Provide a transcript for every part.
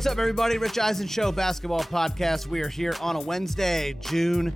What's up, everybody? Rich Eisen Show Basketball Podcast. We are here on a Wednesday, June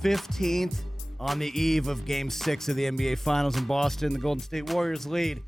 15th, on the eve of game six of the NBA Finals in Boston. The Golden State Warriors lead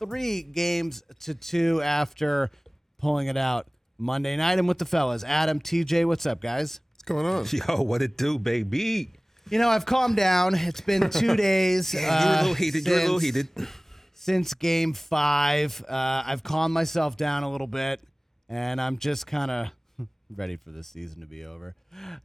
three games to two after pulling it out Monday night. And with the fellas, Adam, TJ, what's up, guys? What's going on? Yo, what it do, baby? You know, I've calmed down. It's been two days. Yeah, you're a uh, little heated. You're a little since- heated. since game five. Uh, I've calmed myself down a little bit, and I'm just kind of ready for this season to be over.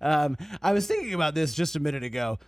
um, I was thinking about this just a minute ago.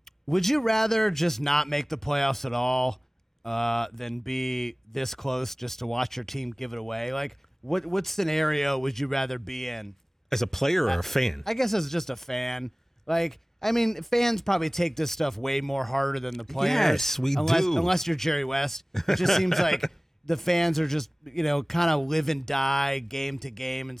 Would you rather just not make the playoffs at all uh, than be this close just to watch your team give it away? Like, what what scenario would you rather be in? As a player or a fan? I guess as just a fan. Like, I mean, fans probably take this stuff way more harder than the players. Yes, we unless, do. Unless you're Jerry West, it just seems like the fans are just you know kind of live and die game to game and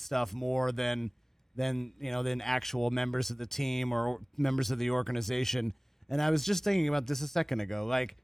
stuff more than than you know than actual members of the team or members of the organization. And I was just thinking about this a second ago. Like,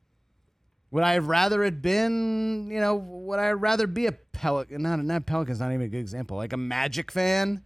would I have rather it been you know would I rather be a Pelican? Not not Pelican's not even a good example. Like a Magic fan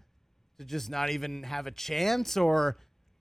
to just not even have a chance or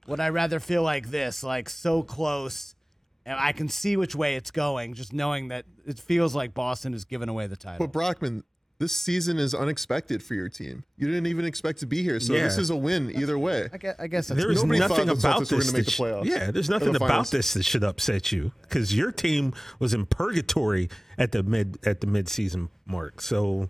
would I rather feel like this like so close and I can see which way it's going just knowing that it feels like Boston is giving away the title. But Brockman, this season is unexpected for your team. You didn't even expect to be here, so this is a win either way. I guess, I guess that's There is Nobody thought nothing the about this. gonna make the playoffs. yeah, there's nothing the about finals. this that should upset you because your team was in purgatory at the mid at the midseason mark. So,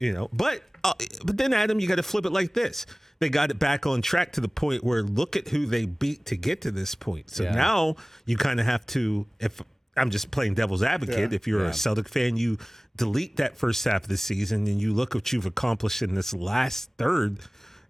you know, but uh, but then Adam, you got to flip it like this. They got it back on track to the point where look at who they beat to get to this point. So Yeah. now you kind of have to if. I'm just playing devil's advocate. Yeah. If you're Yeah. a Celtic fan, you delete that first half of the season and you look at what you've accomplished in this last third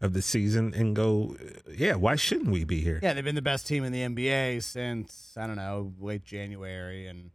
of the season and go, yeah, why shouldn't we be here? Yeah, they've been the best team in the NBA since I don't know, late January and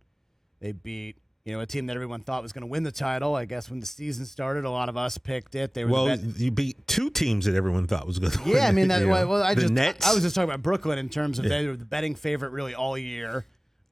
they beat you know, a team that everyone thought was going to win the title. I guess when the season started, a lot of us picked it. They were Well, the you beat two teams that everyone thought was going to win. Yeah, I mean that. Well, well, I the just Nets. I was just talking about Brooklyn in terms of Yeah. they were the betting favorite really all year,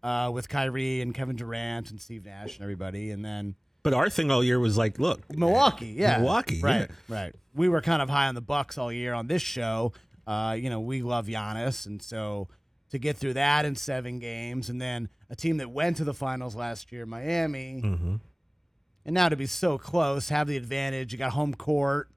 uh, with Kyrie and Kevin Durant and Steve Nash and everybody, and then but our thing all year was like, look, Milwaukee. Yeah, Milwaukee, Right, yeah. right. We were kind of high on the Bucks all year on this show. Uh, you know, we love Giannis, and so to get through that in seven games, and then a team that went to the finals last year, Miami, hmm and now to be so close, have the advantage. You got home court,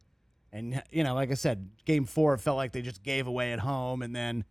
and you know, like I said, game four felt like they just gave away at home, and then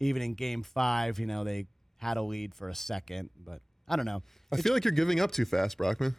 even in game five, you know, they had a lead for a second, but I don't know. I feel like you're giving up too fast, Brockman.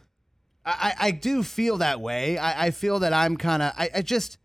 I, I I do feel that way. I, I feel that I'm kind of, I, I just,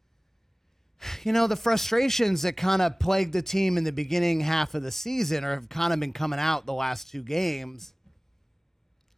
you know, the frustrations that kind of plagued the team in the beginning half of the season or have kind of been coming out the last two games.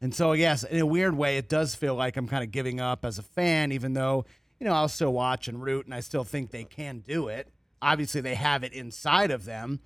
And so, yes, in a weird way, it does feel like I'm kind of giving up as a fan, even though, you know, I'll still watch and root and I still think they can do it. Obviously, they have it inside of them.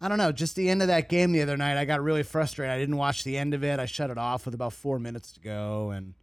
I don't know. Just the end of that game the other night, I got really frustrated. I didn't watch the end of it. I shut it off with about four minutes to go, and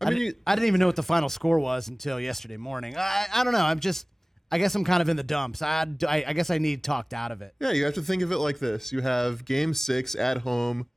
I I, mean, di- I didn't even know what the final score was until yesterday morning. I, I don't know. I'm just. I guess I'm kind of in the dumps. I, I, I guess I need talked out of it. yeah, you have to think of it like this: you have Game Six at home.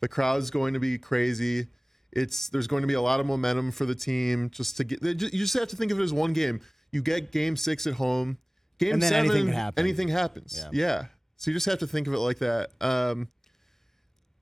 The crowd's going to be crazy. It's there's going to be a lot of momentum for the team. Just to get, you just have to think of it as one game. You get Game Six at home. Game And then Seven, anything anything happens. Yeah. Yeah. So you just have to think of it like that. Um,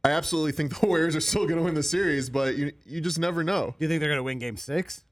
I absolutely think the Warriors are still going to win the series, but you you just never know. Do you think they're going to win Game Six?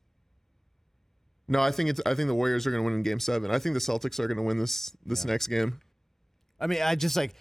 No, I think it's I think the Warriors are going to win in Game Seven. I think the Celtics are going to win this this Yeah. next game. I mean, I just like,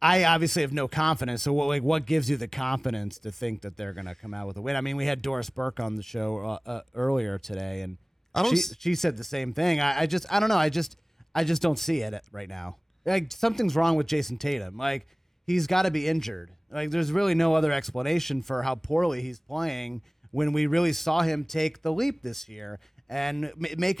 I obviously have no confidence. So, what, like, what gives you the confidence to think that they're going to come out with a win? I mean, we had Doris Burke on the show uh, uh, earlier today, and I don't she s- she said the same thing. I, I just, I don't know. I just, I just don't see it right now. Like, something's wrong with Jayson Tatum. Like, he's got to be injured. Like, there's really no other explanation for how poorly he's playing when we really saw him take the leap this year and ma- make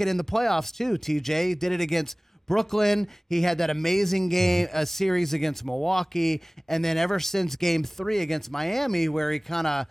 it in the playoffs too. TJ did it against Brooklyn. He had that amazing game, a series against Milwaukee, and then ever since Game Three against Miami, where he kind of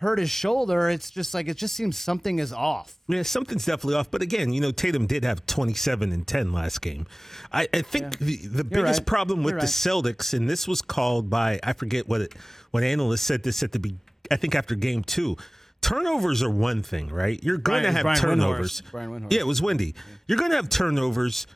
hurt his shoulder, it's just like it just seems something is off. Yeah, something's definitely off. But again, you know, Tatum did have 27 and 10 last game. I, I think the, the biggest right. problem with You're the right. Celtics, and this was called by I forget what it, what analyst said this at the be, I think after game two. Turnovers are one thing, right? You're going to have Brian turnovers. Windhorst. Brian Windhorst. Yeah, it was windy. You're going to have turnovers,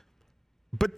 but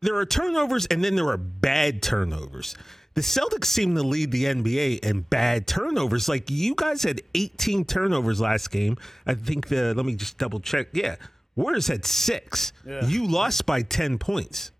there are turnovers and then there are bad turnovers. The Celtics seem to lead the NBA in bad turnovers. Like you guys had 18 turnovers last game. I think the let me just double check. Yeah. Warriors had six. You lost by 10 points.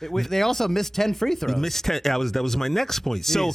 They, they also missed ten free throws. You missed 10. That was that was my next point. So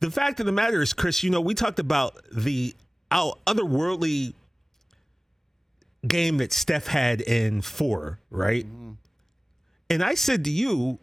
the fact of the matter is, Chris, you know, we talked about the out otherworldly game that Steph had in four, right? Mm-hmm. And I said to you,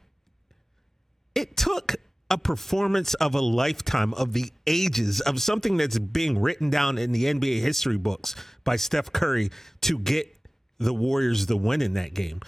it took a performance of a lifetime of the ages of something that's being written down in the NBA history books by Steph Curry to get the Warriors the win in that game.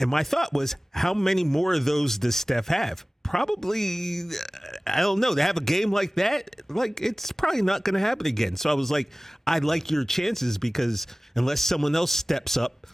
And my thought was, how many more of those does Steph have? Probably, I don't know. To have a game like that, like it's probably not going to happen again. So I was like, I like your chances because unless someone else steps up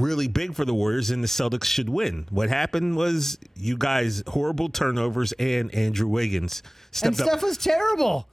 really big for the Warriors, and the Celtics should win. What happened was you guys horrible turnovers and Andrew Wiggins and stepped up. Steph was terrible.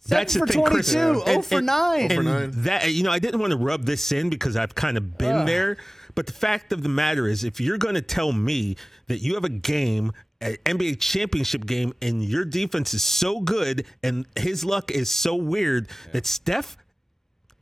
Seven That's the for thing, Chris. 22, And- oh for and- 9. And nine. that you know, I didn't want to rub this in because I've kind of been there. But the fact of the matter is, if you're going to tell me that you have a game, an NBA championship game, and your defense is so good and his luck is so weird that Steph,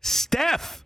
Steph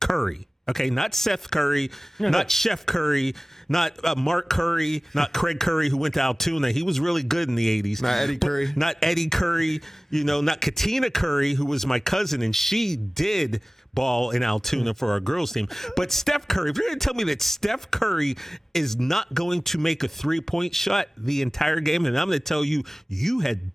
Curry. Okay, not Seth Curry, not Chef Curry, not uh, Mark Curry, not Craig Curry, who went to Altoona. He was really good in the 80s. Not Eddie Curry. not Eddie Curry, you know, not Katina Curry, who was my cousin, and she did ball in Altoona for our girls team. But Steph Curry, if you're going to tell me that Steph Curry is not going to make a three point shot the entire game, then I'm going to tell you, you had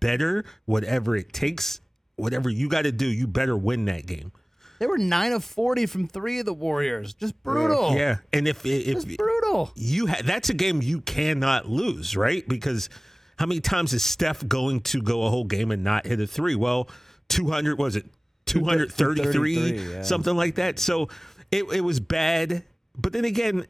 better, whatever it takes, whatever you got to do, you better win that game. They were 9 of 40 from three of the Warriors. Just brutal. Yeah. And if, if, Just brutal. you ha- that's a game you cannot lose, right? Because how many times is Steph going to go a whole game and not hit a three? Well, 200 was it 233 233, yeah. something like that. So it it was bad, but then again,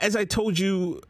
as I told you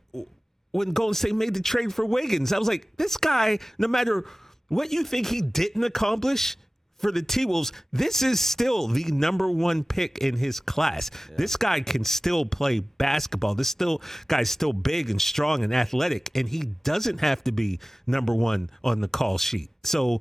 when Golden State made the trade for Wiggins, I was like, this guy, no matter what you think he didn't accomplish for the T Wolves, this is still the number one pick in his class. This guy can still play basketball. This still guy's still big and strong and athletic, and he doesn't have to be number one on the call sheet. So,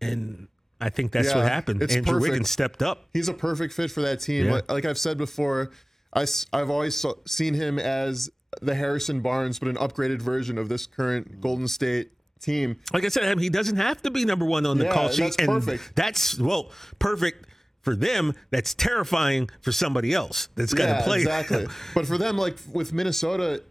and I think that's what happened. it's Andrew perfect. Wiggins stepped up. He's a perfect fit for that team. Yeah. Like, I've said before, I, have always saw, seen him as the Harrison Barnes, but an upgraded version of this current Golden State team. Like I said, he doesn't have to be number one on the Yeah, call sheet. that's and perfect. That's well, perfect for them. That's terrifying for somebody else that's got to yeah, play. exactly. but for them, like with Minnesota,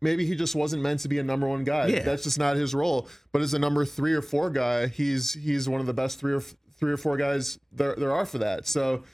maybe he just wasn't meant to be a number one guy. Yeah. That's just not his role. But as a number three or four guy, he's he's one of the best three or three or four guys there there are for that. So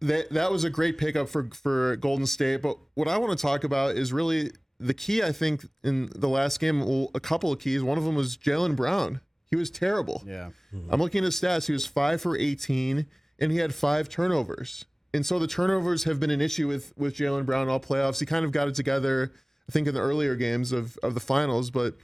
that that was a great pickup for for Golden State. But what I want to talk about is really the key. I think in the last game, well, a couple of keys. One of them was Jaylen Brown. He was terrible. Yeah. Mm-hmm. I'm looking at his stats. He was five for 18, and he had five turnovers. And so the turnovers have been an issue with with Jaylen Brown all playoffs. He kind of got it together, I think, in the earlier games of of the finals, but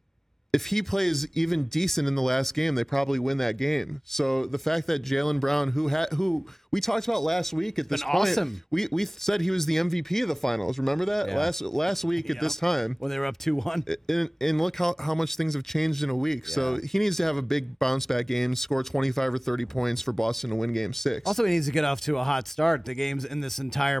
if he plays even decent in the last game, they probably win that game. So the fact that Jaylen Brown, who had who we talked about last week at this been point, awesome. we we said he was the MVP of the finals. Remember that Yeah. last last week at this time. when they were up two one. And, and look how, how much things have changed in a week. So he needs to have a big bounce back game, score 25 or 30 points for Boston to win game six. Also, he needs to get off to a hot start. The games in this entire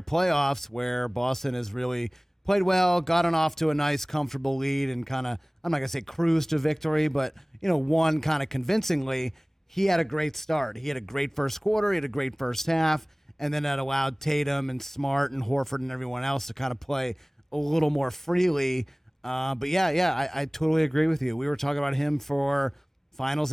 playoffs where Boston has really played well, gotten off to a nice, comfortable lead, and kind of, I'm not going to say cruise to victory, but, you know, won kind of convincingly. He had a great start. He had a great first quarter, he had a great first half, and then that allowed Tatum and Smart and Horford and everyone else to kind of play a little more freely. Uh, but yeah, yeah, I, I totally agree with you. We were talking about him for finals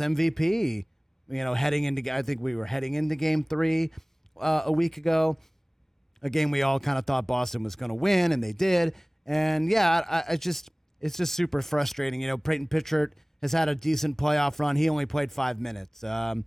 MVP you know, heading into, I think we were heading into game three uh, a week ago, a game we all kind of thought Boston was going to win, and they did. And yeah, I, I just, it's just super frustrating. You know, Payton Pritchard has had a decent playoff run. He only played five minutes. Um,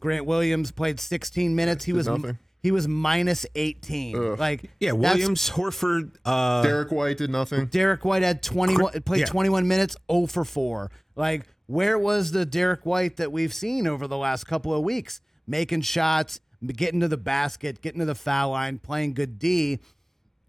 Grant Williams played 16 minutes. He was nothing. he was minus 18. Like Yeah, Williams, Horford, uh, Derrick White did nothing. Derrick White had 21 played yeah. 21 minutes, 0 for 4. Like where was the Derrick White that we've seen over the last couple of weeks? Making shots, getting to the basket, getting to the foul line, playing good D.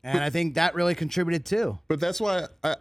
And I think that really contributed too. But that's why I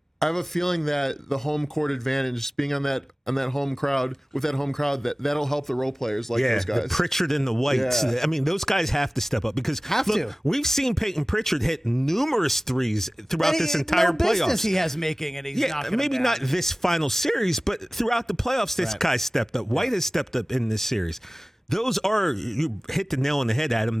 I have a feeling that the home court advantage, being on that on that home crowd with that home crowd, that that'll help the role players like yeah, those the guys. Pritchard and the Whites. Yeah. I mean, those guys have to step up because Have look, to. we've seen Payton Pritchard hit numerous threes throughout And this entire no business playoffs. he has making and he's yeah, maybe down. not this final series, but throughout the playoffs, this Right. guy stepped up. White has stepped up in this series. Those are you hit the nail on the head, Adam.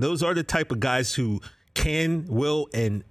Those are the type of guys who can, will, and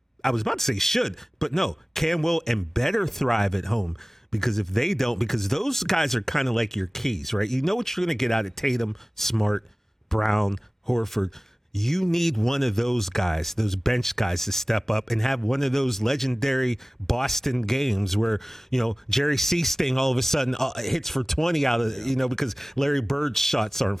I was about to say should, but no, can, will, and better thrive at home. Because if they don't, because those guys are kind of like your keys, right? You know what you're going to get out of Tatum, Smart, Brown, Horford. You need one of those guys, those bench guys, to step up and have one of those legendary Boston games where you know Jerry Sichting all of a sudden uh, hits for twenty out of you know because Larry Bird's shots aren't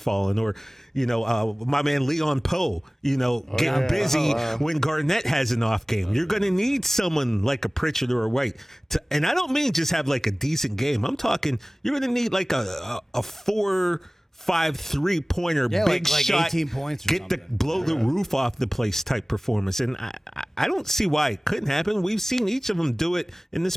falling, or you know uh, my man Leon Powe, you know getting yeah. busy Oh, wow. when Garnett has an off game. You're going to need someone like a Pritchard or a White to, and I don't mean just have like a decent game. I'm talking you're going to need like a a, a four. Five three pointer, Yeah, big like- like shot, 18 points get the something. blow the roof off the place type performance, and I, I- don't see why it couldn't happen. We've seen each of them do it in this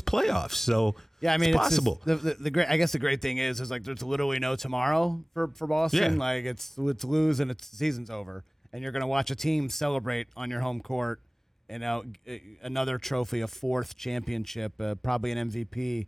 playoffs, so Yeah, I mean, it's it's just- possible. the, the, the great, I guess, the great thing is, is like there's literally no tomorrow for for Boston. Yeah. Like it's it's lose and it's season's over, and you're gonna watch a team celebrate on your home court. You know, another trophy, a fourth championship, uh, probably an MVP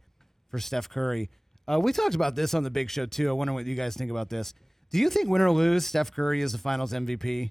for Steph Curry. Uh, we talked about this on the Big Show too. I wonder what you guys think about this. Do you think win or lose, Steph Curry is the Finals MVP?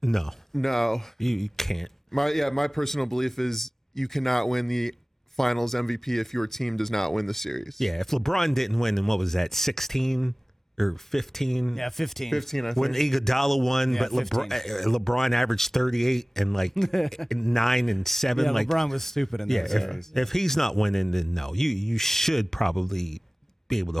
no, no, you, you can't. my yeah, my personal belief is you cannot win the Finals MVP if your team does not win the series. Yeah, if LeBron didn't win, then what was that, 16 or 15? Yeah, 15. 15, I think. When Iguodala won, Yeah, but LeBron, uh, LeBron averaged 38 and like nine and seven. Yeah, like, LeBron was stupid in that yeah, series. if, if he's not winning, then no. You you should probably be able to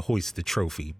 hoist the trophy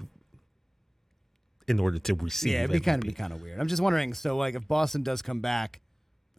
in order to receive. Yeah, it'd be kind of MVP. be kind of weird. I'm just wondering. So, like, if Boston does come back,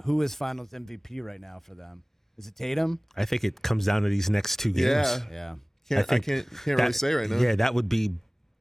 who is Finals MVP right now for them? Is it Tatum? I think it comes down to these next two games. Yeah. Yeah. Can't, I, think can't can't really that- say right now. Yeah, that would be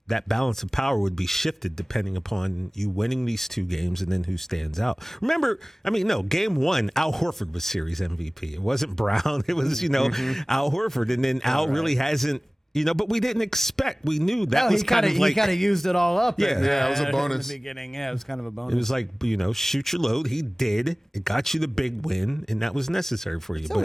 that balance of power would be shifted depending upon you winning these two games and then who stands out. Remember, I mean, no, game one, Al Horford was series MVP. It wasn't Brown. It was, you know, Mm-hmm. Al Horford. And then Al really hasn't, you know, but we didn't expect. We knew that No, was he kind kinda, of like he kind of used it all up. Yeah. in, Yeah, it was a bonus. in the beginning. Yeah, it was kind of a bonus. it was like, you know, shoot your load. He did. It got you the big win, and that was necessary for you. so but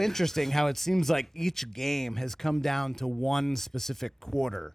interesting how it seems like each game has come down to one specific quarter,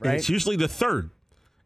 and right? it's usually the third.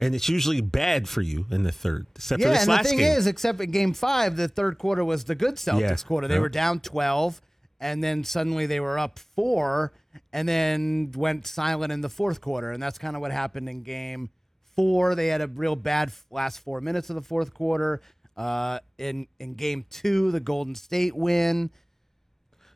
And it's usually bad for you in the third, except for Yeah, this and the thing game. is, except in Game Five, the third quarter was the good Celtics Yeah. quarter. They Yeah. were down twelve, and then suddenly they were up four, and then went silent in the fourth quarter, and that's kind of what happened in Game Four. They had a real bad last four minutes of the fourth quarter. Uh, in in Game Two, the Golden State win.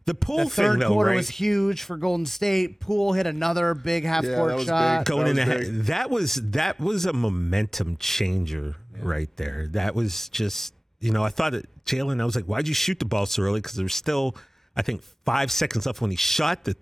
The pool The third thing, though, quarter right? was huge for Golden State. Poole hit another big half Yeah, court shot. big. going That in was the big. that was that was a momentum changer right there. That was just you know I thought that Jaylen. I was like, why'd you shoot the ball so early? Because there was still I think five seconds left when he shot the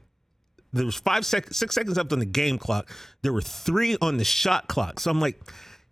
there was five sec- six seconds left on the game clock. There were three on the shot clock. So I'm like,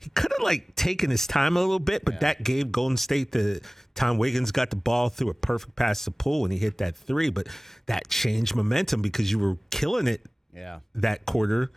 he could have like taken his time a little bit, but that gave Golden State the time Wiggins got the ball through a perfect pass to Poole and he hit that three. But that changed momentum because you were killing it Yeah. that quarter.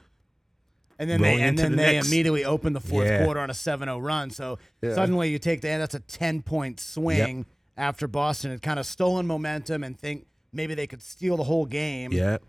And then they and then the they next. immediately opened the fourth Yeah. quarter on a 7-0 run. So Yeah. suddenly you take the that's a 10 point swing after Boston had kind of stolen momentum and think maybe they could steal the whole game. Yeah.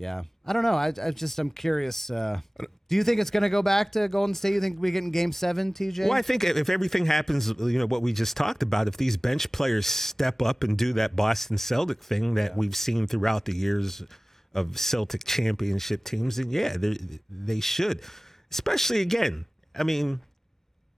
Yeah. I don't know. I, I just I'm curious. Uh, do you think it's going to go back to Golden State? You think we get in Game Seven, TJ? Well, I think if everything happens, you know, what we just talked about, if these bench players step up and do that Boston Celtic thing that we've seen throughout the years of Celtic championship teams, then yeah, they they should. Especially again, I mean,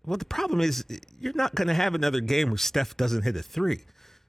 well, the problem is you're not going to have another game where Steph doesn't hit a three.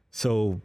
So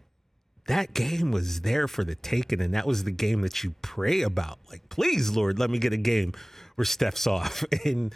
that game was there for the taking, and that was the game that you pray about. Like, please, Lord, let me get a game where Steph's off. And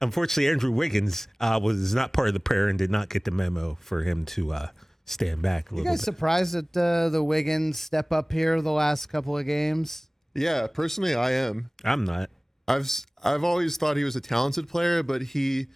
unfortunately, Andrew Wiggins uh, was not part of the prayer and did not get the memo for him to uh, stand back a you little guys bit. surprised at uh, the Wiggins step up here the last couple of games? Yeah, personally, I am. I'm not. I've s- I've always thought he was a talented player, but he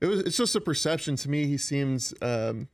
it was it's just a perception to me. He seems um,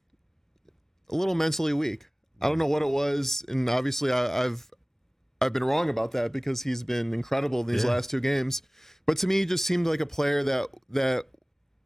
a little mentally weak. I don't know what it was, and obviously I, I've I've been wrong about that because he's been incredible in these Yeah. last two games. But to me, he just seemed like a player that that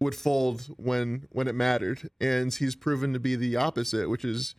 would fold when when it mattered, and he's proven to be the opposite, which is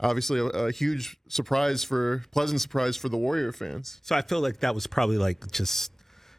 obviously a, a huge surprise for pleasant surprise for the Warrior fans. So I feel like that was probably like just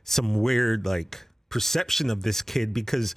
some weird like perception of this kid because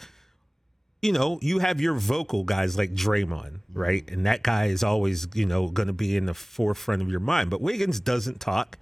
you know, you have your vocal guys like Draymond, mm-hmm. right? And that guy is always, you know, going to be in the forefront of your mind. But Wiggins doesn't talk.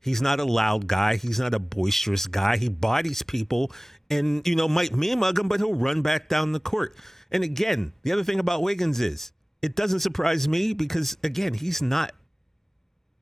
He's not a loud guy. He's not a boisterous guy. He bodies people and, you know, might me mug him, but he'll run back down the court. And again, the other thing about Wiggins is it doesn't surprise me because, again, he's not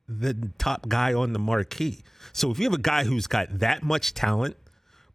the top guy on the marquee. So if you have a guy who's got that much talent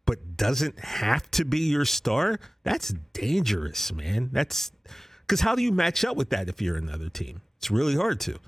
but doesn't have to be your star, that's dangerous, man. That's because how do you match up with that if you're another team? It's really hard to.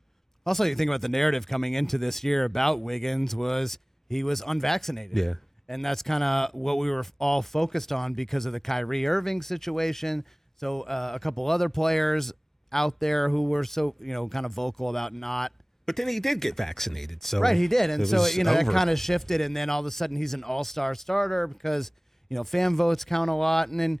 Also, you think about the narrative coming into this year about Wiggins was he was unvaccinated. Yeah. And that's kind of what we were all focused on because of the Kyrie Irving situation. So uh, a couple other players out there who were so, you know, kind of vocal about not But then he did get vaccinated, so Right, he did, and it so was you know that kind of shifted, and then all of a sudden he's an all-star starter because you know fan votes count a lot, and then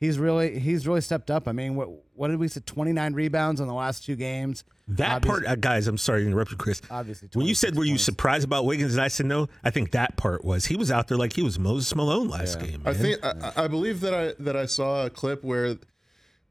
he's really he's really stepped up. I mean, what what did we say? Twenty nine rebounds in the last two games. That Obvious- part, uh, guys, I'm sorry to interrupt you, Chris. Obviously, when you said were you surprised about Wiggins, and I said no. I think that part was he was out there like he was Moses Malone last game. I think I, I believe that I that I saw a clip where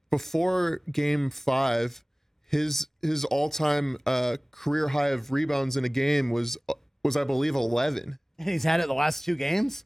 before game five, his his all time uh, career high of rebounds in a game was was I believe eleven. And he's had it the last two games.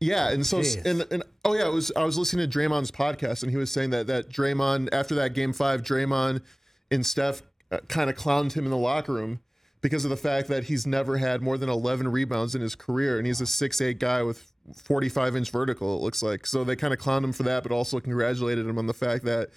Yeah, and so Jeez. and, and oh yeah, it was I was listening to Draymond's podcast and he was saying that that Draymond after that game five, Draymond and Steph uh, kind of clowned him in the locker room because of the fact that he's never had more than 11 rebounds in his career and he's a six eight guy with 45 inch vertical it looks like so they kind of clowned him for that but also congratulated him on the fact that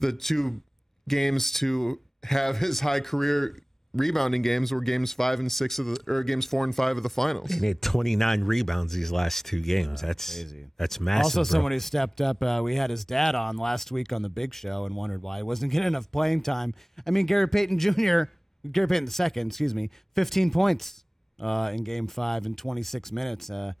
the two games to have his high career rebounding games were games five and six of the or games four and five of the finals he had 29 rebounds these last two games. That's crazy. That's massive. also, bro. someone who stepped up. Uh, we had his dad on last week on the Big Show and wondered why he wasn't getting enough playing time. I mean, Gary Payton Jr. Gary Payton II, excuse me, 15 points uh, in Game Five in 26 minutes. Uh,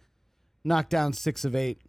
knocked down six of eight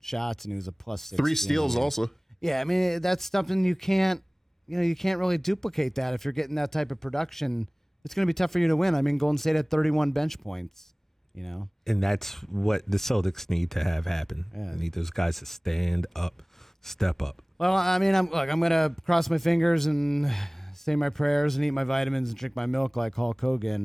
shots, and he was a plus six. three steals also Yeah, I mean that's something you can't, you know, you can't really duplicate that if you're getting that type of production. It's going to be tough for you to win. I mean, Golden State had 31 bench points. You know, and that's what the Celtics need to have happen. Yeah. They need those guys to stand up, step up. Well, I mean, I'm look. I'm gonna cross my fingers and say my prayers and eat my vitamins and drink my milk like Hulk Hogan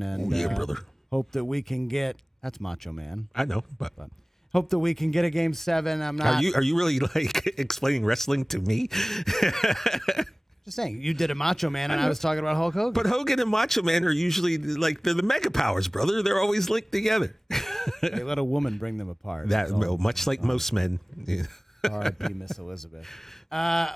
and Oh, yeah, uh, brother. hope that we can get. That's Macho Man. I know, but But hope that we can get a game seven. I'm not are you are you really like explaining wrestling to me? just saying. You did a Macho Man, and I was talking about Hulk Hogan. But Hogan and Macho Man are usually like they're the mega powers, brother. They're always linked together. they let a woman bring them apart. That well, much like most men. Yeah. R.I.P. Miss Elizabeth. Uh,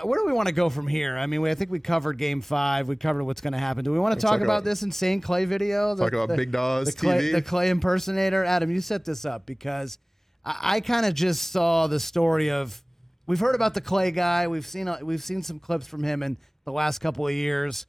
where do we want to go from here? I mean, we, I think we covered Game Five. We covered what's going to happen. Do we want to talk, talk about, about- this insane Klay video? Talk about Big Daws the Klay, TV? the Klay impersonator. Adam, you set this up because I, I kind of just saw the story of. We've heard about the Klay guy. We've seen uh, we've seen some clips from him in the last couple of years.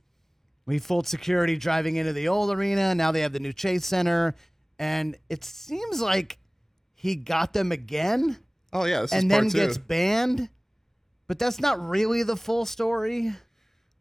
We fooled security driving into the old arena. Now they have the new Chase Center, and it seems like he got them again Oh yeah, and then two. gets banned. But that's not really the full story.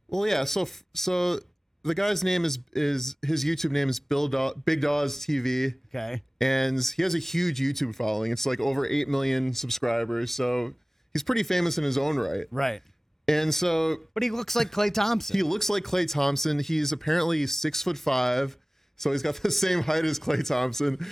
Well, yeah. So, so the guy's name is is his YouTube name is Bill Daw- Big Daws TV, Okay. and he has a huge YouTube following. It's like over eight million subscribers. So he's pretty famous in his own right. Right. And so But he looks like Klay Thompson. he looks like Klay Thompson. He's apparently six foot five, so he's got the same height as Klay Thompson.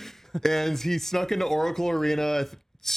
and he snuck into Oracle Arena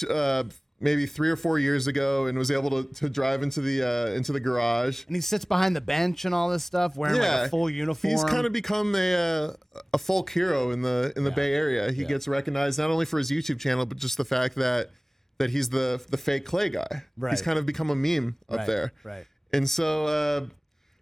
uh, maybe three or four years ago and was able to, to drive into the uh, into the garage. and he sits behind the bench and all this stuff, wearing like a full uniform. He's kind of become a uh, a folk hero in the in the Bay Area. He gets recognized not only for his YouTube channel, but just the fact that that he's the the fake Klay guy. He's kind of become a meme up Right, there. right. And so uh,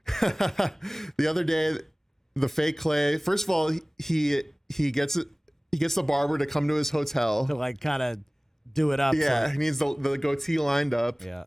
the other day, the fake Klay. First of all, he he, gets. He gets the barber to come to his hotel. to like kind of do it up. so- Yeah, he needs the, the goatee lined up. yeah.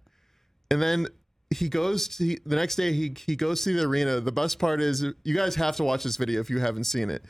And then he goes to he, the next day he he goes to the arena. The best part is you guys have to watch this video if you haven't seen it.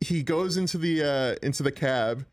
He goes into the uh into the cab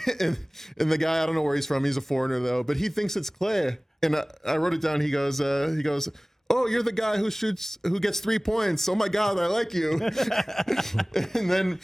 and and the guy I don't know where he's from. He's a foreigner though, but he thinks it's Klay. And I, I wrote it down. He goes uh he goes Oh, you're the guy who shoots, who gets three points. Oh my God, I like you. and then,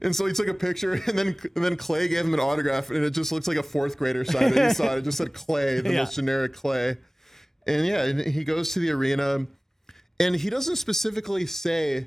and so he took a picture, and then, and then Klay gave him an autograph, and it just looks like a fourth grader signed it. He saw it. It just said Klay, the Yeah. most generic Klay. And yeah, and he goes to the arena, and he doesn't specifically say.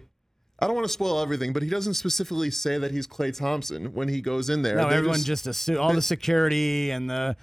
I don't want to spoil everything, but he doesn't specifically say that he's Klay Thompson when he goes in there. No, They're everyone just assume all the security and the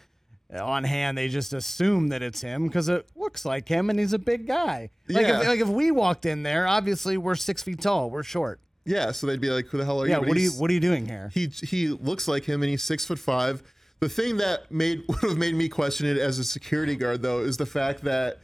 on hand. They just assume that it's him because it looks like him, and he's a big guy. Like Yeah. if like if we walked in there, obviously we're six feet tall. We're short. yeah. So they'd be like, "Who the hell are Yeah. you?" But What are you What are you doing here? he he looks like him and he's six foot five. The thing that made would have made me question it as a security guard though is the fact that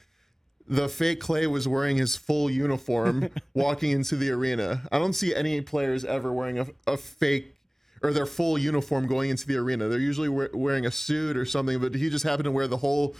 the fake Klay was wearing his full uniform walking into the arena. I don't see any players ever wearing a, a fake or their full uniform going into the arena. They're usually we- wearing a suit or something, but he just happened to wear the whole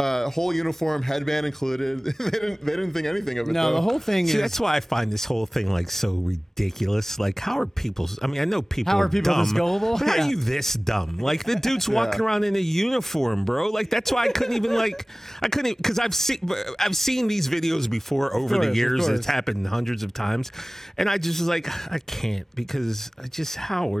uh, whole uniform, headband included. they didn't they didn't think anything of it. no, though. the whole thing See, is that's why I find this whole thing like so ridiculous. Like, how are people? I mean, I know people. How are people dumb, this gullible? How Yeah. are you this dumb? Like the dude's walking around in a uniform, bro. Like that's why I couldn't even like I couldn't because I've seen I've seen these videos before over course, the years. course. It's happened hundreds of times, and I just was like I can't because I just how are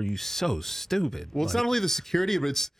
you so stupid? Well, it's not only the security, but it's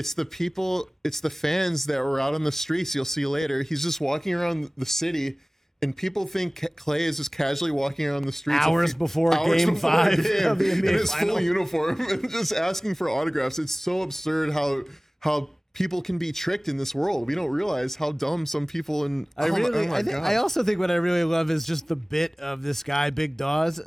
it's the people, it's the fans that were out on the streets. You'll see later. He's just walking around the city, and people think Klay is just casually walking around the streets Hours few- before Game a Five game of the NBA in his Final. full uniform and just asking for autographs. It's so absurd how how people can be tricked in this world. We don't realize how dumb some people in. I oh my- really, oh my I, thi- God. I also think what I really love is just the bit of this guy, Big Daws,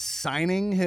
signing,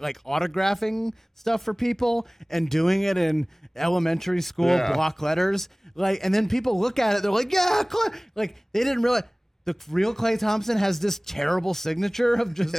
like autographing stuff for people and doing it in elementary school Yeah. block letters. Like, and then people look at it, they're like, "Yeah, Klay." like they didn't realize the real Klay Thompson has this terrible signature of just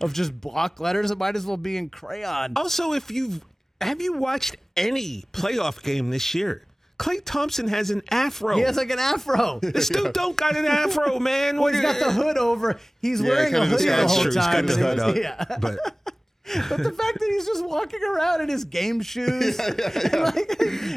of just block letters. It might as well be in crayon. Also, if you've have you watched any playoff game this year? Klay Thompson has an afro. He has like an afro. this dude don't got an afro, man. Well, he's got the hood over. He's Yeah, wearing a kinda hoodie the disguised whole shirt. He's time. got the hood up. Yeah. But But the fact that he's just walking around in his game shoes,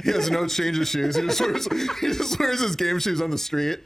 he has no change of shoes. He just wears he just wears his game shoes on the street.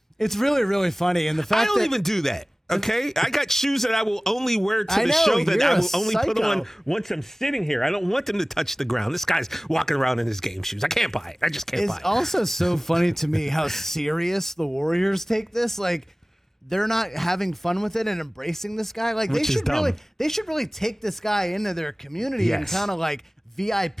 it's really, really funny. And the fact that I don't that even do that. Okay, I got shoes that I will only wear to I the know, show that I will only put on once I'm sitting here. I don't want them to touch the ground. This guy's walking around in his game shoes. I can't buy it. I just can't it's buy it. also so funny to me how serious the Warriors take this. Like they're not having fun with it and embracing this guy. Like Which they should really, they should really take this guy into their community and kind of like VIP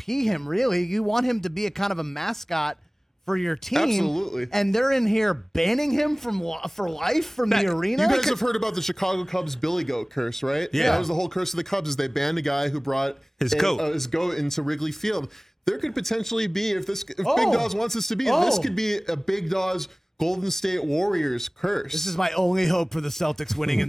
him. Really, you want him to be a kind of a mascot. For your team, Absolutely. and they're in here banning him from for life from That- the arena. You guys have heard about the Chicago Cubs Billy Goat curse, right? Yeah. That was the whole curse of the Cubs is they banned a guy who brought His a- goat. uh, his goat into Wrigley Field. there could potentially be if this if Oh. Big Daws wants this to be, this Oh. could be a Big Daws Golden State Warriors curse. This is my only hope for the Celtics winning in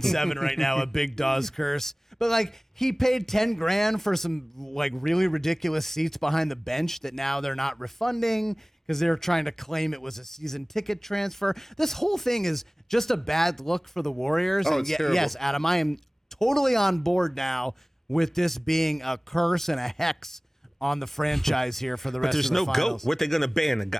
seven right now, a big Daws curse. But like he paid ten grand for some like really ridiculous seats behind the bench that now they're not refunding because they're trying to claim it was a season ticket transfer. This whole thing is just a bad look for the Warriors. Oh, and it's ye- terrible. yes, Adam, I am totally on board now with this being a curse and a hex on the franchise here for the rest. But there's of the no finals. goat. What they gonna ban? A, gu-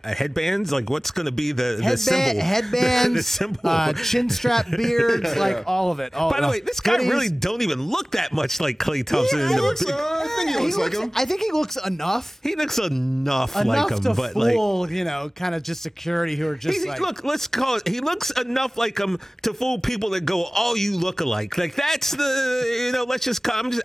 a headbands? Like what's gonna be the, the symbol? headbands, the symbol. Uh, chin strap beards, like all of it. All, By the way, this guy hoodies. really don't even look that much like Klay Thompson. Yeah, in he the looks, uh, I think he He like looks- him. I think he looks enough. he looks enough, Enough like him, to but like fool, you know, kind of just security who are just He, like, look, let's call it. He looks enough like him to fool people that go, "Oh, you look alike." Like that's the, you know. Let's just come. Just,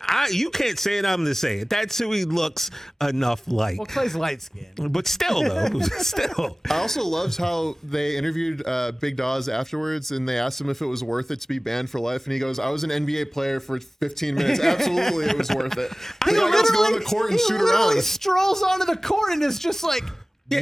I, you can't say it. I'm going to say it. That's who he looks enough light. well, Klay's light skinned. But still, though, still. I also loved how they interviewed uh, Big Daws afterwards, and they asked him if it was worth it to be banned for life, and he goes, "I was an NBA player for 15 minutes. Absolutely, it was worth it. He Like, I got to go on the court and he shoot literally around." strolls onto the court and is just like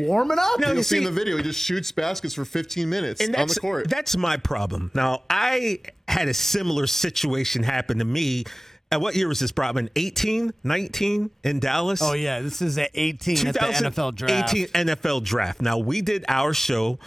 warming up. No, You'll you see in the video, he just shoots baskets for 15 minutes and on the court. That's my problem. Now, I had a similar situation happen to me. At what year was this, Brockman? 18, 19 in Dallas? oh yeah, this is at 18 at the NFL draft. 18 NFL draft. Now, we did our show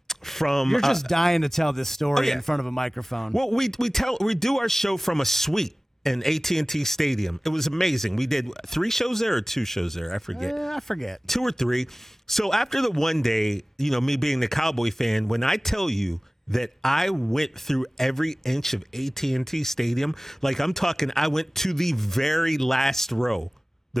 from. You're uh, just dying to tell this story oh, yeah. in front of a microphone. Well, we we tell we do our show from a suite in AT&T Stadium. It was amazing. We did three shows there or two shows there. I forget. Eh, I forget. Two or three. So after the one day, you know, me being the Cowboy fan, when I tell you that I went through every inch of AT&T Stadium, like I'm talking, I went to the very last row. The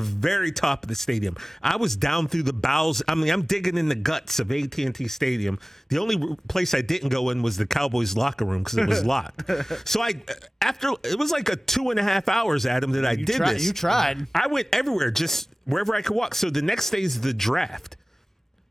very top of the stadium. I was down through the bowels. I mean, I'm digging in the guts of AT&T Stadium. The only place I didn't go in was the Cowboys locker room because it was locked. so I, after it was like a two and a half hours, Adam, that I You, did this. you tried. I went everywhere, just wherever I could walk. So the next day is the draft.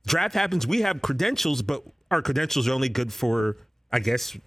Draft happens. We have credentials, but our credentials are only good for, I guess,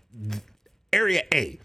area A.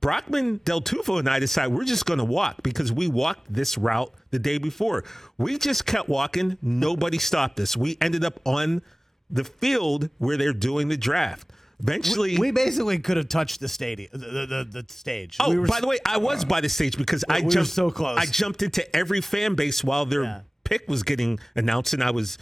Brockman Del Tufo and I decide we're just going to walk because we walked this route the day before. We just kept walking. Nobody stopped us. We ended up on the field where they're doing the draft. Eventually, We basically could have touched the stadium, the the, the, the stage. Oh, we were, by the way, I was by the stage because I we jumped so close. I jumped into every fan base while their Yeah. pick was getting announced, and I was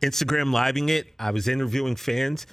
Instagram living it. I was interviewing fans.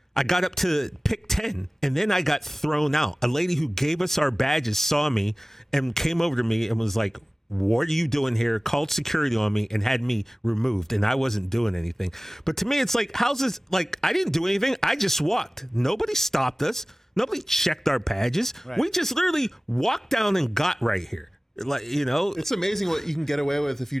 I got up to pick 10 and then I got thrown out. A lady who gave us our badges saw me and came over to me and was like, What are you doing here? Called security on me and had me removed. And I wasn't doing anything. But to me, it's like, how's this? Like, I didn't do anything. I just walked. Nobody stopped us. Nobody checked our badges. We just literally walked down and got right here. Like, you know, it's amazing what you can get away with if you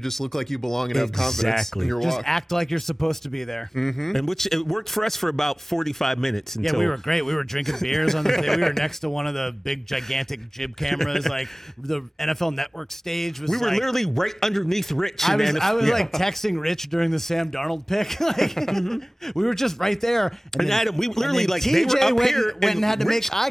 just look like you belong and have confidence Exactly. in your just act like you're supposed to be there. Mm-hmm. and which it worked for us for about 45 minutes Yeah, we were great. We were drinking beers on the thing. We were next to one of the big, gigantic jib cameras. Like the NFL Network stage was. we were like- literally right underneath Rich. I was, NF I was yeah. like texting Rich during the Sam Darnold pick. like, mm-hmm. we were just right there. And, And Adam, we literally, then like, they TJ were up went, here went and, and had to Rich make eye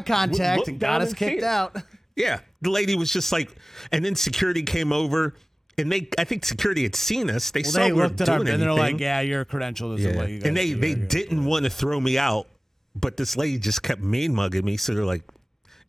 contact and got us kicked out. Yeah, the lady was just like, and then security came over, and they, I think security had seen us. They Well, saw they we were looked at doing our and they're like, "Yeah, your credential isn't Yeah. what you guys and they they here." didn't want to throw me out, but this lady just kept mean mugging me. So they're like,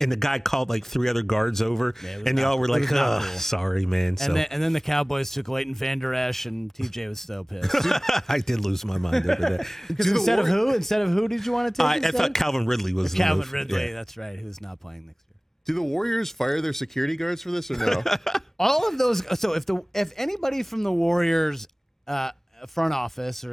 and the guy called like three other guards over, it was and they not- all were like, "Oh, cool." sorry, man." So And then, and then the Cowboys took Leighton Vander Esch, and TJ was so pissed. I did lose my mind over that. Because Do the instead of who, instead of who did you want to take? I, I thought Calvin Ridley was the Calvin move. Ridley. Yeah. That's right. Who's not playing next year? Do the Warriors fire their security guards for this or no? all of those so if the if anybody from the warriors uh front office or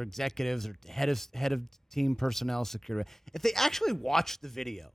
executives or head of head of team personnel security if they actually watch the video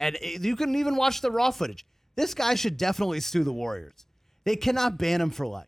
and it- you can even watch the raw footage this guy should definitely sue the warriors they cannot ban him for life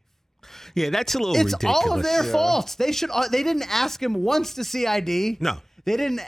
Yeah, that's a little it's ridiculous. all of their faults they should uh, they didn't ask him once to see id No. they didn't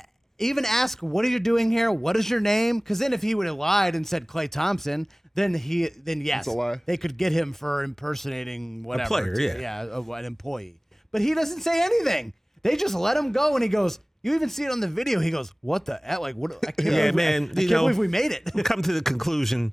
even ask what are you doing here? What is your name? Because then if he would have lied and said klay thompson then he then yes a lie. they could get him for impersonating whatever. A player, to- yeah. yeah a- an employee. But he doesn't say anything. They just let him go and he goes you even see it on the video. He goes what the heck like what i can't Yeah, believe, man, I, I can't know- believe we made it. come to the conclusion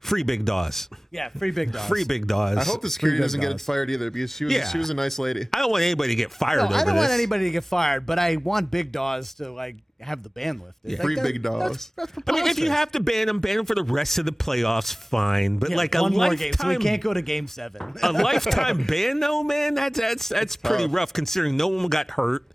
Free Big Daws. Yeah, free big dogs. Free Big Daws. I hope the security big doesn't get dogs. fired either because she was Yeah. she was a nice lady. I don't want anybody to get fired No, over I don't this. want anybody to get fired, but I want big dogs to like have the ban lifted. Like, Free that- big dogs. That's, that's I mean, if you preposterous. have to ban them, ban them for the rest of the playoffs, fine. But Yeah, like a one more lifetime, game, so we can't go to game seven. a lifetime ban, though, man, that's that's that's pretty rough considering no one got hurt.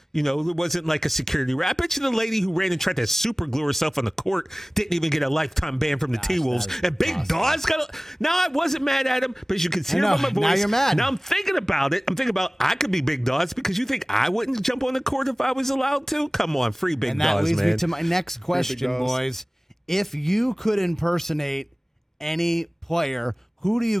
You know, it wasn't like a security. ra- I bet you the lady who ran and tried to super glue herself on the court didn't even get a lifetime ban from the T Wolves. And Big Daws got. A, now I wasn't mad at him, but as you can see I know, from my voice. now you're mad. Now I'm thinking about it. I'm thinking about I could be Big Daws because you think I wouldn't jump on the court if I was allowed to. Come on, free Big and that Dawes, leads man. me to my next question, boys. If you could impersonate any player, who do you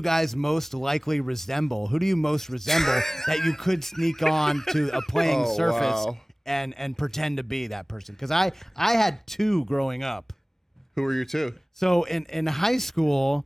guys most likely resemble? Who do you most resemble that you could sneak on to a playing Oh, surface wow. and and pretend to be that person? Because I I had two growing up. Who were your two? So in in high school,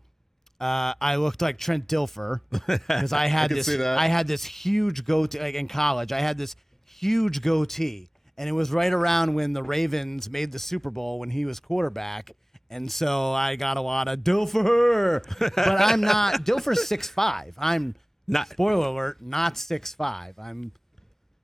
uh, I looked like Trent Dilfer because I had can this. I had this huge goatee. Like in college, I had this huge goatee, and it was right around when the Ravens made the Super Bowl when he was quarterback. And so I got a lot of Dilfer, but I'm not. Dilfer's six five. I'm Not- spoiler alert, not six five. I'm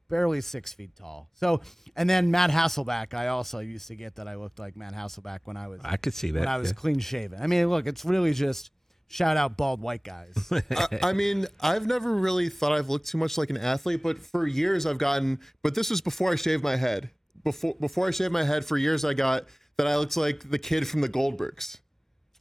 barely six feet tall. So, and then Matt Hasselbeck, I also used to get that I looked like Matt Hasselbeck when I was I could see that. when I was yeah. clean shaven. I mean, look, it's really just shout out bald white guys. I, I mean, I've never really thought I've looked too much like an athlete, but for years I've gotten. But this was before I shaved my head. Before before I shaved my head, for years I got that I looked like the kid from the Goldbergs.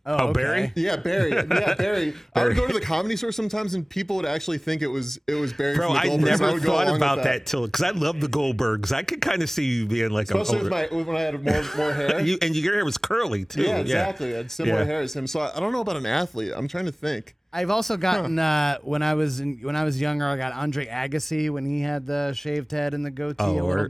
Oh, Barry? Yeah, Barry. Yeah, Barry. I would go to the comedy store sometimes, and people would actually think it was it was Barry Bro, from the I Goldbergs. never would go thought about with that. till because I love the Goldbergs. I could kind of see you being like especially a with my when I had more more hair. you, and your hair was curly too. yeah, exactly. I had similar Yeah. hair as him. So I, I don't know about an athlete. I'm trying to think. I've also gotten uh, when I was in, when I was younger, I got Andre Agassi when he had the shaved head and the goatee Oh, a little word.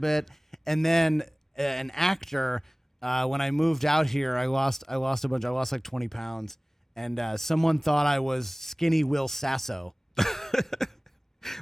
bit, and then uh, an actor. Uh, when I moved out here, I lost I lost a bunch. I lost like twenty pounds, and uh, someone thought I was skinny Will Sasso.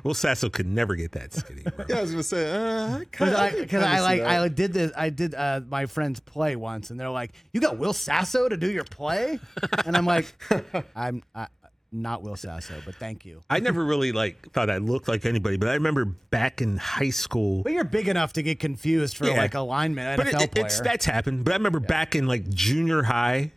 Will Sasso could never get that skinny. Bro. Yeah, I was gonna say. Uh, Because I, kinda cause I see like that. I did this I did uh, my friend's play once and they're like you got Will Sasso to do your play and I'm like I'm I, not Will Sasso but thank you I never really like thought I looked like anybody, but I remember back in high school. but you're big enough to get confused for Yeah. like a lineman but NFL it, it- player it's that's happened. But I remember back in like junior high,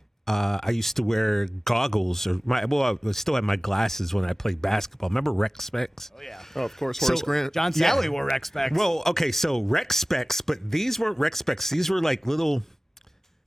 uh, I used to wear goggles or my well, I still had my glasses when I played basketball. Remember Rec Specs? oh yeah Oh, of course, Horace So- Grant. John Yeah. Salley wore Rec specs Well, okay, so Rec specs, but these weren't rec specs. These were like little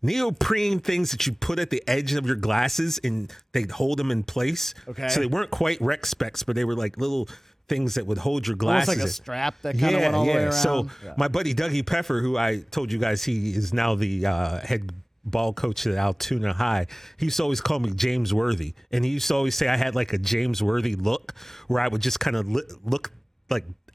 neoprene things that you put at the edge of your glasses and they'd hold them in place. Okay. So they weren't quite rec specs, but they were like little things that would hold your almost glasses. like a strap that kind of went all the way around So Yeah. my buddy Dougie Peffer, who I told you guys he is now the uh, head ball coach at Altoona High, he used to always call me James Worthy, and he used to always say I had like a James Worthy look, where I would just kind of li- look like.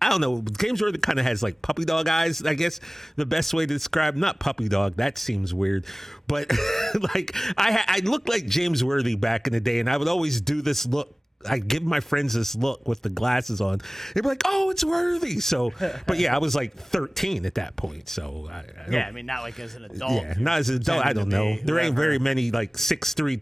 I don't know. James Worthy kind of has like puppy dog eyes. I guess the best way to describe not puppy dog. That seems weird, but like I I looked like James Worthy back in the day, and I would always do this look I give my friends this look with the glasses on. They'd be like, "Oh, it's worthy." So, but yeah, I was like 13 at that point. So, I, I yeah I mean not like as an adult yeah, not as an adult. I don't know. There ain't very many like 6'3",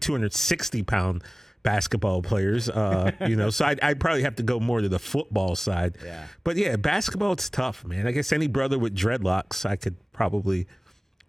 260 pound basketball players. Uh, you know, so I'd, I'd probably have to go more to the football side. Yeah. But yeah, basketball it's tough, man. I guess any brother with dreadlocks, I could probably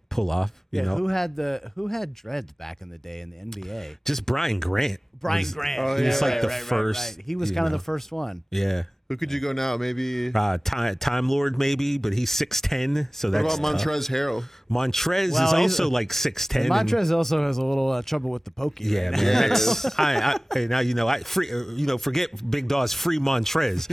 pull off. You yeah, know, who had the who had dreads back in the day in the NBA just Brian Grant. Brian was- Grant Oh, yeah, he's like right, the right, right, first, right. he was you kind of the first one Yeah. Who could you go now? Maybe. Uh, time, time Lord maybe, but he's six ten, so What that's about. Montrez Harrell? Montrez Well, is he's- also like six ten. Montrez also has a little uh, trouble with the pokey Yeah, right now. man. Yeah, That's, I, I, hey, now you know. I free. uh, You know, forget Big Daws. Free Montrez.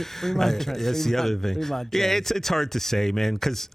Free Uh, Montrez, that's free the other Mon- thing. free Montrez. Yeah, it's it's hard to say, man. Because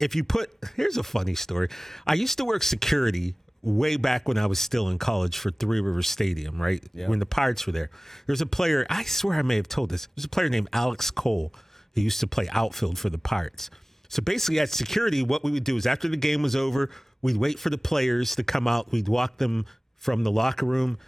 if you put, here's a funny story. I used to work security way back when I was still in college for Three Rivers Stadium, right? When the Pirates were there. There's a player. I swear I may have told this. There's a player named Alex Cole. He used to play outfield for the Pirates. So basically, at security, what we would do is after the game was over, we'd wait for the players to come out. We'd walk them from the locker room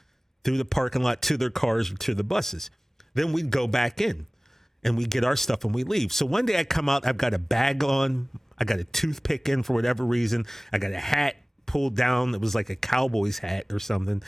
through the parking lot to their cars or to the buses. Then we'd go back in and we'd get our stuff and we leave. So one day I come out, I've got a bag on, I got a toothpick in for whatever reason, I got a hat pulled down that was like a cowboy's hat or something.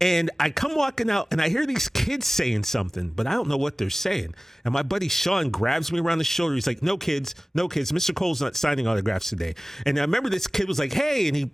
And I come walking out and I hear these kids saying something, but I don't know what they're saying. And my buddy Sean grabs me around the shoulder. He's like, No kids, no kids. Mr. Cole's not signing autographs today. And I remember this kid was like, Hey, and he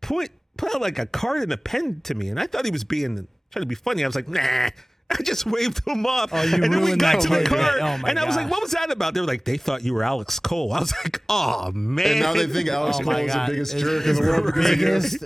put put out like a card and a pen to me. And I thought he was being trying to be funny. I was like, nah. I just waved him off. Oh, you and then we got to the car. Oh, and I was like, what was that about? They were like, they thought you were Alex Cole. I was like, oh, man. And now they think Alex Oh Cole my is the biggest It's jerk in the world because of you. biggest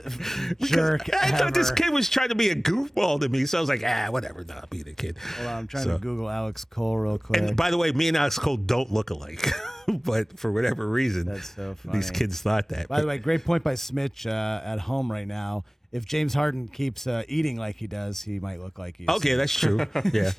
jerk I thought this kid was trying to be a goofball to me. So I was like, ah, whatever. Nah, be the kid. Hold on, I'm trying So- to Google Alex Cole real quick. And by the way, me and Alex Cole don't look alike, but for whatever reason, That's so these kids thought that. By the way, great point by Smitch uh, at home right now. If James Harden keeps uh, eating like he does, he might look like he's. okay, that's true. Yeah,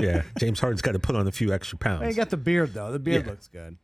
yeah. James Harden's got to put on a few extra pounds. He got the beard though. The beard Yeah. looks good.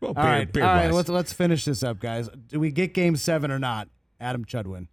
Well, All beard, right, beard all right. Let's let's finish this up, guys. Do we get Game Seven or not? Adam Chudwin.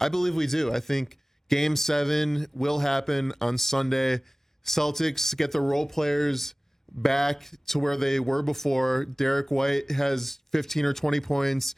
I believe we do. I think game seven will happen on Sunday. Celtics get the role players back to where they were before. Derrick White has 15 or 20 points.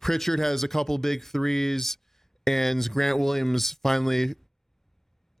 Pritchard has a couple big threes. And Grant Williams finally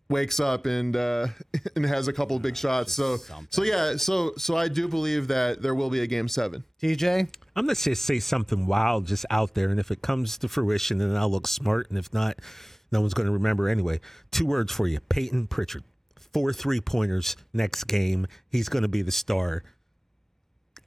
wakes up and uh, and has a couple big shots. So so yeah, so so I do believe that there will be a game seven. TJ. I'm gonna just say something wild, just out there, and if it comes to fruition, then I'll look smart, and if not, no one's gonna remember anyway. Two words for you: Payton Pritchard. Four three pointers next game. He's gonna be the star.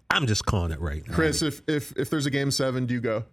I'm just calling it right now. Chris, if if if there's a game seven, do you go?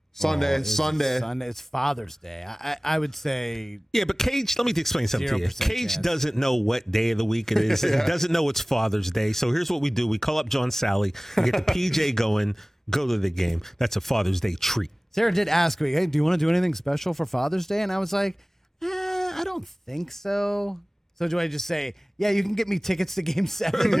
Sunday, Oh, Sunday. Sunday. It's Father's Day. I, I I would say Yeah, but Cage, let me explain something to you. Cage chance. doesn't know what day of the week it is. He doesn't know it's Father's Day. So here's what we do: we call up John Salley, get the PJ going, go to the game. That's a Father's Day treat. Sarah did ask me, "Hey, do you want to do anything special for Father's Day?" And I was like, eh, "I don't think so." So do I just say, "Yeah, you can get me tickets to Game 7?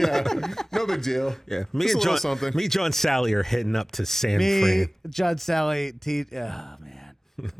yeah, no big deal. Yeah, me Just and a John, something. me, John Salley are heading up to San Me, Fran. Judd, Salley, T. Oh man,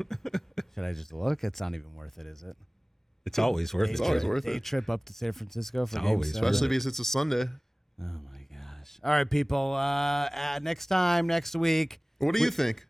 should I just look? It's not even worth it, is it? It's always worth Day it. It's always trip- worth day it. trip up to San Francisco for It's Game always seven. Especially because it's a Sunday. Oh my gosh! All right, people. Uh, uh, next time, next week. What do you think?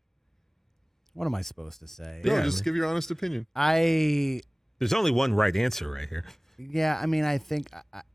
What am I supposed to say? No, Yeah, just give your honest opinion. I There's only one right answer right here. Yeah, I mean, I think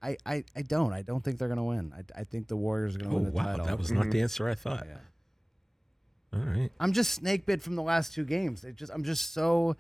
I, I, I, don't. I don't think they're gonna win. I, I think the Warriors are gonna Oh win the wow, title. that was not the answer I thought. Yeah. All right. I'm just snake bit from the last two games. They just, I'm just so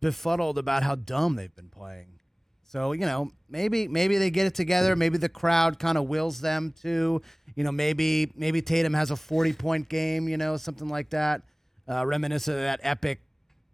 befuddled about how dumb they've been playing. So you know, maybe maybe they get it together. Maybe the crowd kind of wills them to. You know, maybe maybe Tatum has a 40 point game. You know, something like that, uh, reminiscent of that epic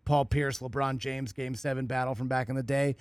Paul Pierce, LeBron James Game Seven battle from back in the day.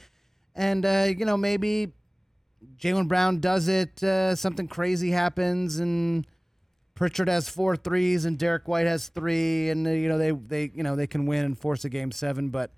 And uh, you know, maybe Jaylen Brown does it. Uh, something crazy happens, and Pritchard has four threes, and Derrick White has three, and uh, you know they they you know they can win and force a game seven. But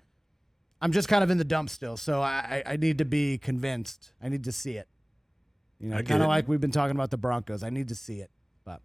I'm just kind of in the dump still, so I I I need to be convinced. I need to see it. You know, kind of like we've been talking about the Broncos. I need to see it, but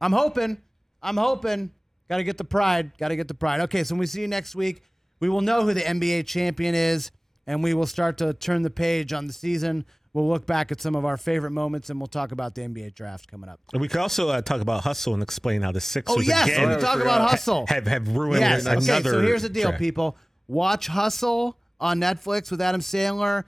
I'm hoping. I'm hoping. Got to get the pride. Got to get the pride. Okay, so when we see you next week, we will know who the NBA champion is, and we will start to turn the page on the season. We'll look back at some of our favorite moments, and we'll talk about the NBA draft coming up. And we could also uh, talk about hustle and explain how the Sixers Oh yes, again we talk about hustle. have have ruined Yes. Okay. So here's the deal, track. people. Watch Hustle on Netflix with Adam Sandler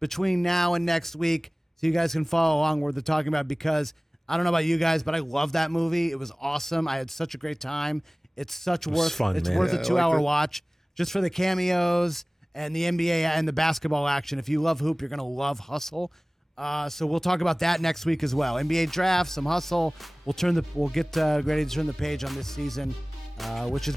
between now and next week, so you guys can follow along what they're talking about. Because I don't know about you guys, but I love that movie. It was awesome. I had such a great time. It's such was worth. fun, it's man. worth Yeah, a I two-hour liked it. watch just for the cameos and the NBA and the basketball action. If you love hoop, you're gonna love Hustle. Uh, so we'll talk about that next week as well. NBA draft, some hustle. We'll turn the we'll get uh, ready to turn the page on this season, uh, which has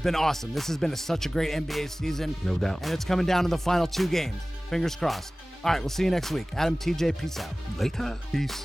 been awesome. This has been a, such a great NBA season, No doubt. and it's coming down to the final two games. Fingers crossed. All right, we'll see you next week. Adam, TJ, peace out. Later. Peace.